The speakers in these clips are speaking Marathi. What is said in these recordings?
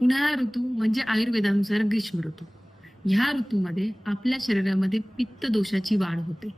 उन्हाळा ऋतू म्हणजे आयुर्वेदानुसार ग्रीष्म ऋतू. ह्या ऋतूमध्ये आपल्या शरीरामध्ये पित्त दोषाची वाढ होते.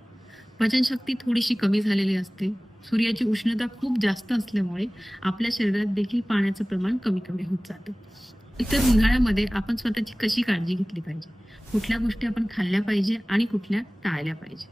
पचनशक्ती थोडीशी कमी झालेली असते. सूर्याची उष्णता खूप जास्त असल्यामुळे आपल्या शरीरात देखील पाण्याचं प्रमाण कमी कमी होत जातं. इतर उन्हाळ्यामध्ये आपण स्वतःची कशी काळजी घेतली पाहिजे? कुठल्या गोष्टी आपण खाल्ल्या पाहिजे आणि कुठल्या टाळल्या पाहिजे?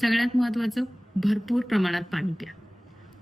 सगळ्यात महत्त्वाचं भरपूर प्रमाणात पाणी प्या.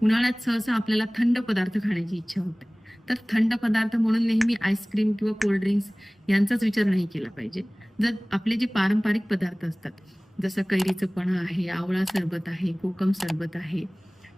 उन्हाळ्यात सहसा आपल्याला थंड पदार्थ खाण्याची इच्छा होते. तर थंड पदार्थ म्हणून नेहमी आईस्क्रीम किंवा कोल्ड्रिंक्स यांचाच विचार नाही केला पाहिजे. जर आपले जे पारंपरिक पदार्थ असतात जसं कैरीचं पणं आहे आवळा सरबत आहे कोकम सरबत आहे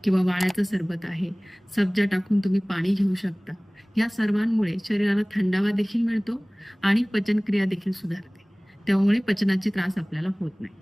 किंवा वाळ्याचं सरबत आहे सब्जा टाकून तुम्ही पाणी घेऊ शकता. या सर्वांमुळे शरीराला थंडावा देखील मिळतो आणि पचनक्रिया देखील सुधारते. त्यामुळे पचनाचे त्रास आपल्याला होत नाही.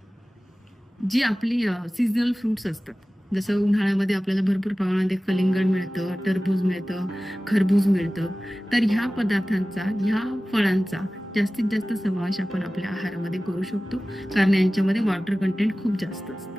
जी आपली सीझनल फ्रुट्स असतात जसं उन्हाळ्यामध्ये आपल्याला भरपूर प्रमाणामध्ये कलिंगड मिळतं टरबूज मिळतं खरबूज मिळतं. तर ह्या पदार्थांचा ह्या फळांचा जास्तीत जास्त समावेश आपण आपल्या आहारामध्ये करू शकतो. कारण यांच्यामध्ये वॉटर कंटेंट खूप जास्त असतं.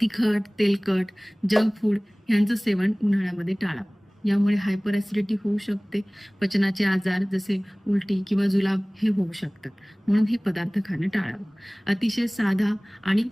तिखट तेलकट जंक फूड यांचं सेवन उन्हाळ्यामध्ये टाळावं यामुळे हायपर ॲसिडिटी होऊ शकते. पचनाचे आजार जसे उलटी किंवा जुलाब हे होऊ शकतात. म्हणून हे पदार्थ खाणं टाळावं. अतिशय साधा आणि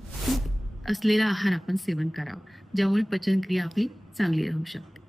असलेला आहार आपण सेवन करावं ज्यामुळे पचनक्रिया आपली चांगली राहू शकते.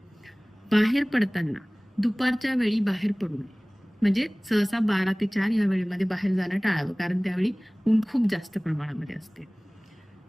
बाहेर पडताना दुपारच्या वेळी बाहेर पडू नये. म्हणजे सहसा बारा ते चार या वेळेमध्ये बाहेर जाणं टाळावं कारण त्यावेळी ऊन खूप जास्त प्रमाणामध्ये असते.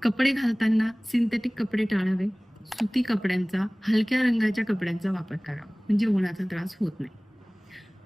कपडे घालताना सिंथेटिक कपडे टाळावे. सुती कपड्यांचा हलक्या रंगाच्या कपड्यांचा वापर करावा म्हणजे उन्हाचा त्रास होत नाही.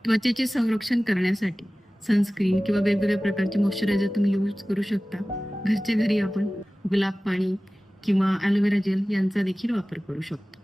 त्वचेचे संरक्षण करण्यासाठी सनस्क्रीन किंवा वेगवेगळ्या प्रकारचे मॉइश्चरायझर तुम्ही यूज करू शकता. घरच्या घरी आपण गुलाब पाणी किंवा ॲलोवेरा जेल यांचा देखील वापर करू शकतो.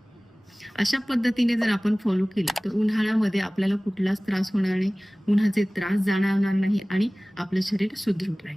अशा पद्धतीने जर आपण फॉलो केलं तर उन्हाळ्यामध्ये आपल्याला कुठलाच त्रास होणार नाही उन्हाचे त्रास जाणवणार नाही आणि आपलं शरीर सुदृढ राहील.